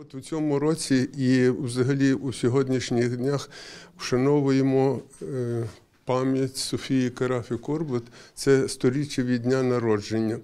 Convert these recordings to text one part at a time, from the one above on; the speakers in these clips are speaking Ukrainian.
От у цьому році і взагалі у сьогоднішніх днях вшановуємо е, пам'ять Софії Карафі Корбут. Це сторіччя від дня народження.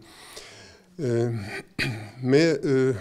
Е, Ми е,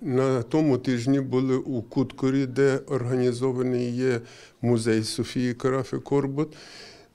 на тому тижні були у Куткорі, де організований є музей Софії Карафі Корбут.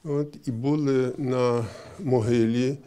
От, і були на могилі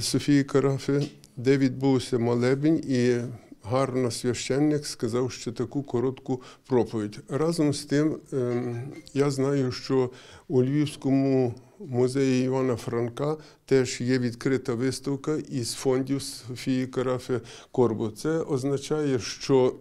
Софії Карафи, де відбувся молебень, і гарно священник сказав, ще таку коротку проповідь. Разом з тим, ем, я знаю, що у Львівському музеї Івана Франка теж є відкрита виставка із фондів Софії Карафи Корбу. Це означає, що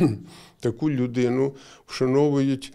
таку людину вшановують.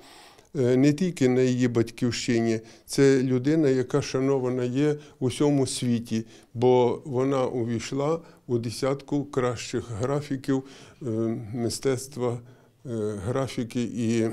Е, Не тільки на її батьківщині, це людина, яка шанована є у всьому світі, бо вона увійшла у десятку кращих графіків е, мистецтва, е, графіки і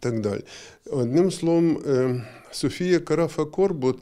так далі. Одним словом, Софія Карафа Корбут,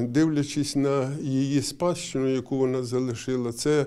дивлячись на її спадщину, яку вона залишила, це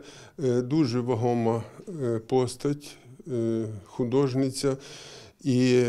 дуже вагома постать, художниця. І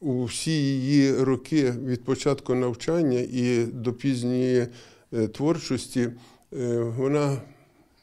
у всі її роки від початку навчання і до пізньої е, творчості е, вона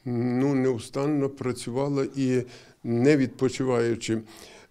ну, неустанно працювала і не відпочиваючи.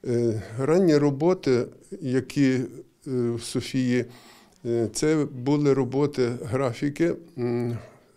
Е, Ранні роботи, які в Софії, це були роботи графіки.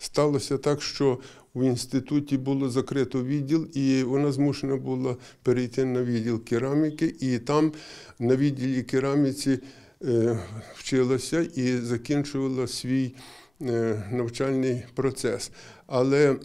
Сталося так, що в інституті було закрито відділ, і вона змушена була перейти на відділ кераміки, і там на відділі кераміці е, вчилася і закінчувала свій е, навчальний процес. Але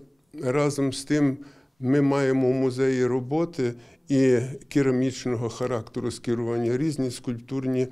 разом з тим ми маємо в музеї роботи і керамічного характеру скерування, різні скульптурні.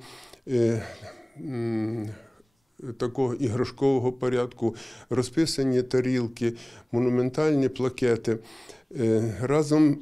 Такого іграшкового порядку, розписані тарілки, монументальні плакети. Е, Разом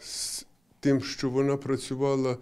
з тим, що вона працювала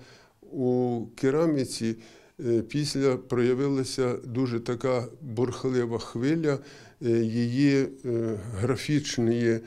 у кераміці, е, після проявилася дуже така бурхлива хвиля е, її графічної.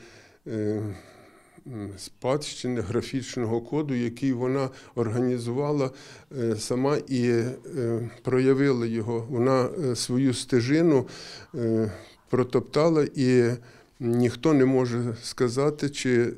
Спадщини графічного коду, який вона організувала е, сама і е, проявила його. Вона е, свою стежину протоптала, і ніхто не може сказати, чи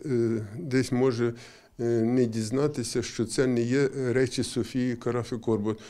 десь може не дізнатися, що це не є речі Софії Карафи Корбут.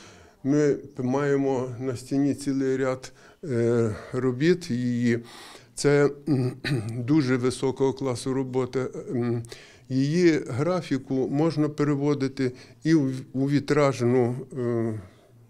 Ми маємо на стіні цілий ряд робіт її. Це дуже високого класу робота. Її графіку можна переводити і у вітражну. е,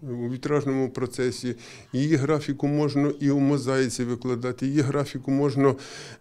У вітражному процесі її графіку можна і у мозаїці викладати, її графіку можна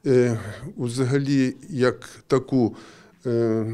е, взагалі як таку е,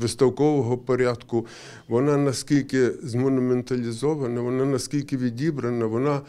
виставкового порядку. Вона наскільки змонументалізована, вона наскільки відібрана, вона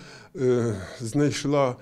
знайшла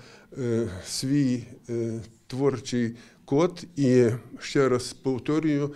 свій е, творчий код і ще раз повторюю,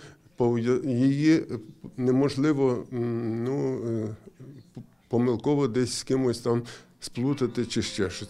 її неможливо ну, е, помилково десь з кимось там сплутати чи ще щось.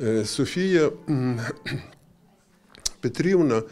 Е, Софія Петрівна е,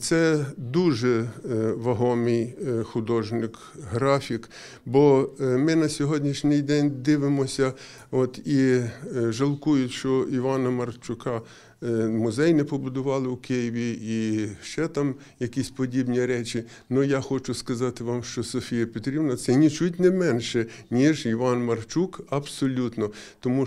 це дуже е, вагомий е, художник, графік, бо е, ми на сьогоднішній день дивимося от, і е, жалкують, що Івана Марчука е, музей не побудували у Києві і ще там якісь подібні речі. Ну я хочу сказати вам, що Софія Петрівна це нічуть не менше, ніж Іван Марчук, абсолютно, тому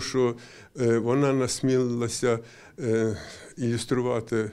що е, вона насмілилася е, ілюструвати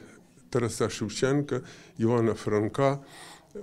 Тараса Шевченка, Івана Франка,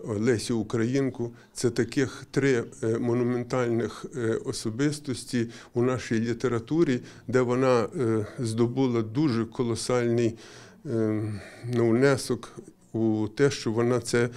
Лесю Українку. Це таких три е, монументальних е, особистості у нашій літературі, де вона е, здобула дуже колосальний ну, внесок у те, що вона це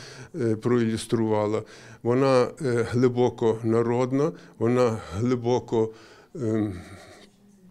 проілюструвала. Вона глибоко народна, вона глибоко ем,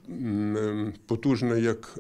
ем, потужна як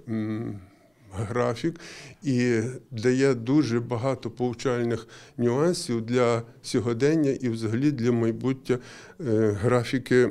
графік і дає дуже багато повчальних нюансів для сьогодення і взагалі для майбуття е, графіки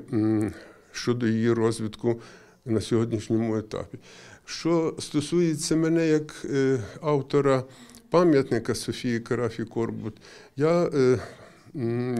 щодо її розвитку на сьогоднішньому етапі. Що стосується мене як е, автора пам'ятника Софії Карафі Корбут, я е,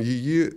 її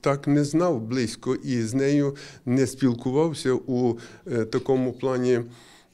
так не знав близько і з нею не спілкувався у такому плані.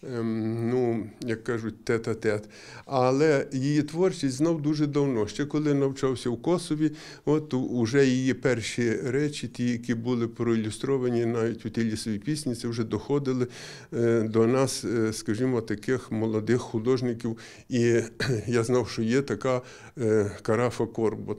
Ем, Ну, як кажуть, тет-а-тет. Але її творчість знав дуже давно. Ще коли навчався в Косові, от уже її перші речі, ті, які були проілюстровані навіть у тій лісовій пісні, це вже доходили е, до нас, е, скажімо, таких молодих художників. І я знав, що є така е, карафа Корбут.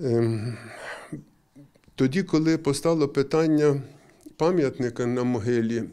Ем, Тоді, коли постало питання пам'ятника на могилі,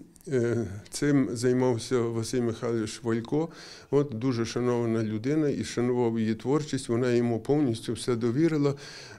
цим займався Василь Михайлович Валько. От дуже шанована людина і шанував її творчість. Вона йому повністю все довірила,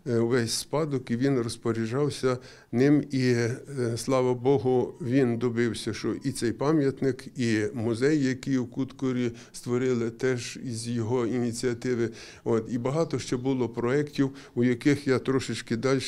е, весь спадок, і він розпоряджався ним. І е, слава Богу, він добився, що і цей пам'ятник, і музей, який у Куткорі створили, теж із його ініціативи. От і багато ще було проєктів, у яких я трошечки далі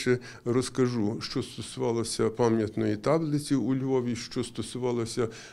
розкажу, що стосувалося пам'ятної таблиці у Львові, що стосувалося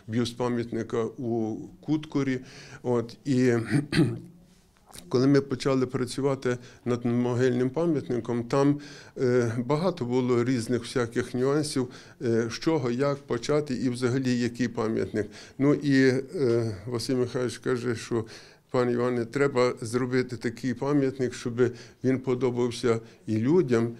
бюст пам'ятника у Куткорі. От і коли ми почали працювати над могильним пам'ятником, там е, багато було різних всяких нюансів, е, з чого, як почати і взагалі який пам'ятник. Ну і е, Василь Михайлович каже, що пане Іване, треба зробити такий пам'ятник, щоб він подобався і людям,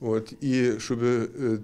от, і щоб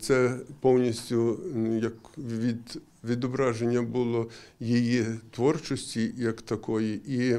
це повністю м, як від, відображення було її творчості як такої. І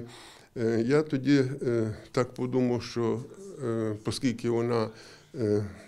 Е, Я тоді е, так подумав, що е, оскільки вона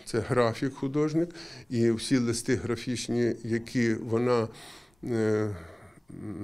це графік художник, і всі листи графічні, які вона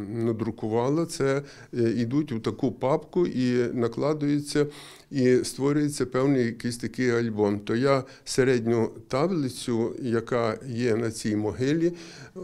надрукувала, це е, йдуть у таку папку і накладуються, і створюється певний якийсь такий альбом. То я середню таблицю, яка є на цій могилі,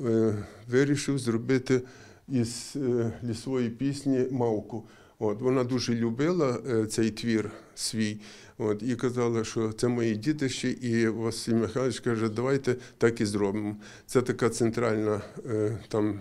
е, вирішив зробити із е, лісової пісні Мавку. От, вона дуже любила е, цей твір свій. От, і казала, що це мої дітищі, і Василь Михайлович каже, давайте так і зробимо. Це така центральна е, там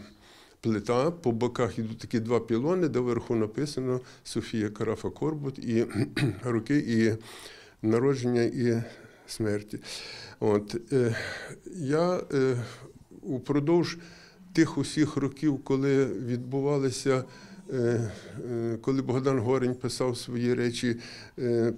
плита, по боках йдуть такі два пілони, де вверху написано Софія Карафа Корбут і роки і народження і смерті. От, е, я е, упродовж тих усіх років, коли відбувалися. Е, Коли Богдан Горень писав свої речі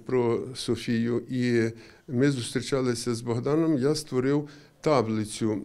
про Софію, і ми зустрічалися з Богданом, я створив таблицю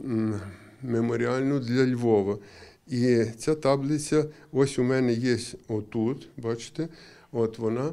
меморіальну для Львова. І ця таблиця, ось у мене є отут, бачите, от вона.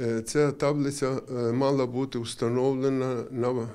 Е, Ця таблиця е, мала бути встановлена на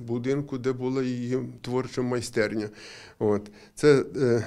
будинку, де була її творча майстерня. От. Це е,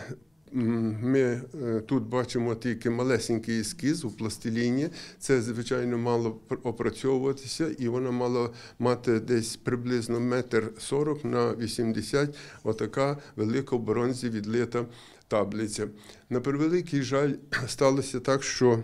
ми тут бачимо тільки малесенький ескіз у пластиліні. Це, звичайно, мало пр- опрацьовуватися, і вона мала мати десь приблизно метр сорок на 80, отака велика бронзі відлита таблиця. На превеликий жаль, сталося так, що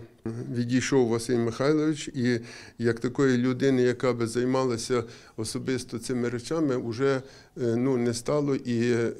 відійшов Василь Михайлович, і як такої людини, яка би займалася особисто цими речами, вже е, ну, не стало, і е,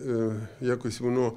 якось воно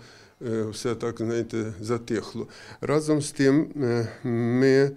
е, все так, знаєте, затихло. Разом з тим ми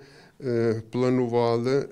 планували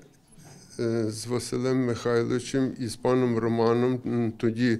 з Василем Михайловичем і з паном Романом тоді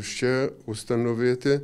ще установити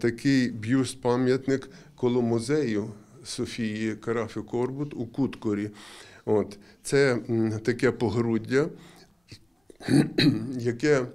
такий бюст-пам'ятник коло музею Софії Карафи Корбут у Куткорі. От. Це таке погруддя, яке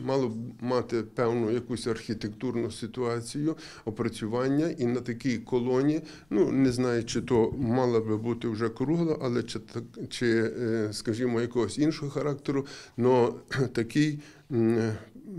мало б мати певну якусь архітектурну ситуацію, опрацювання, і на такій колоні, ну не знаю, чи то мала би бути вже кругла, але чи, чи е, скажімо, якогось іншого характеру, але такий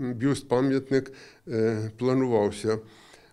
м, бюст-пам'ятник е, планувався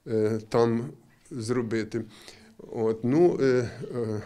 е, там зробити. От, ну, е,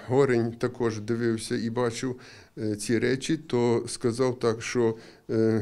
Горень також дивився і бачив ці речі, то сказав так, що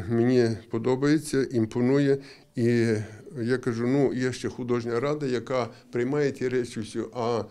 мені подобається, імпонує. І я кажу: ну, є ще художня рада, яка приймає ті речі всі. А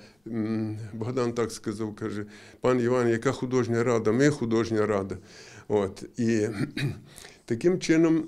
Богдан так сказав, каже: пан Іван, яка художня рада? Ми художня рада. От, і таким чином.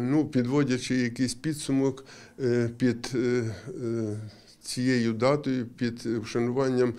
Ну, підводячи якийсь підсумок е, під е, е, цією датою, під вшануванням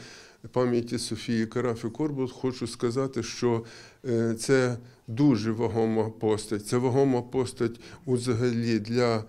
пам'яті Софії Карафі Корбут, хочу сказати, що це дуже вагома постать. Це вагома постать взагалі для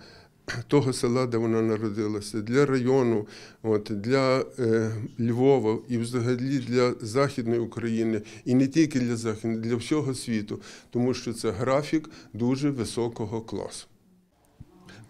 того села, де вона народилася, для району, от, для е, Львова і взагалі для Західної України, і не тільки для Західної, для всього світу, тому що це графік дуже високого класу.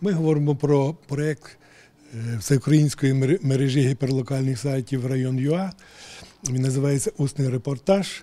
Ми говоримо про проєкт е, всеукраїнської мережі гіперлокальних сайтів район ЮА. Він називається Усний репортаж.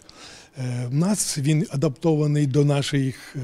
Е, В нас він адаптований до наших е,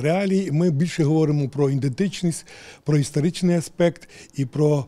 реалій. Ми більше говоримо про ідентичність, про історичний аспект і про,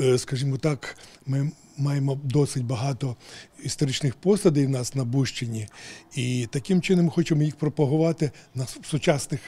е, скажімо так, ми маємо досить багато історичних посадів в нас на Бущині, і таким чином хочемо їх пропагувати на сучасних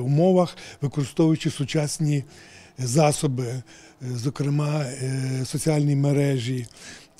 умовах, використовуючи сучасні засоби, зокрема соціальні мережі.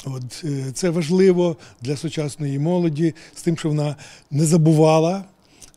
От е, це важливо для сучасної молоді, з тим, що вона не забувала,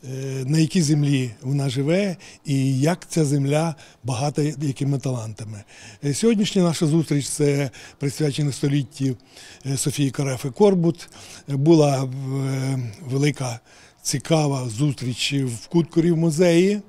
е, на якій землі вона живе і як ця земля багата якими талантами. Е, Сьогоднішня наша зустріч це присвячена столітті Софії Карефи Корбут. Була велика цікава зустріч в Куткурі в музеї.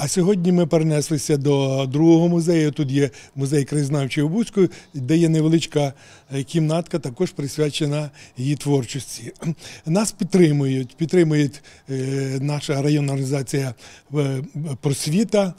А сьогодні ми перенеслися до другого музею. Тут є музей краєзнавчої Обузької, де є невеличка е, кімнатка, також присвячена її творчості. Нас підтримують, підтримує е, наша районна організація е, просвіта,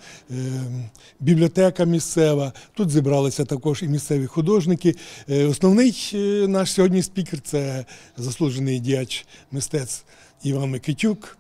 бібліотека місцева. Тут зібралися також і місцеві художники. Основний наш сьогодні спікер це заслужений діяч мистецтв Іван Микитюк.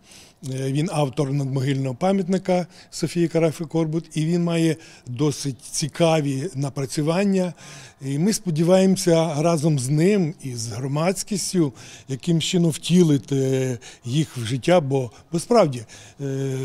Е, Він автор надмогильного пам'ятника Софії Карафи Корбут, і він має досить цікаві напрацювання. І ми сподіваємося разом з ним і з громадськістю яким чином втілити їх в життя, бо, справді е,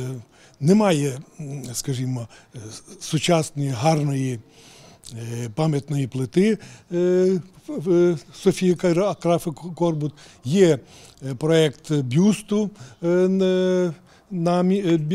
немає, скажімо, е, сучасної гарної пам'ятної плити е, в Софії Карафи Корбут. Є е, проект бюсту е, е,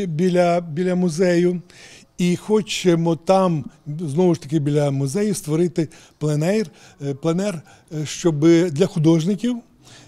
біля, біля музею. І хочемо там, знову ж таки, біля музею створити пленер, е, пленер е, щоб для художників,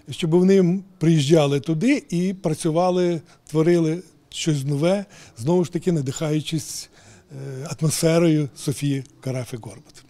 щоб вони приїжджали туди і працювали, творили щось нове, знову ж таки надихаючись е, Е, атмосферою Софії Карафи Горбат.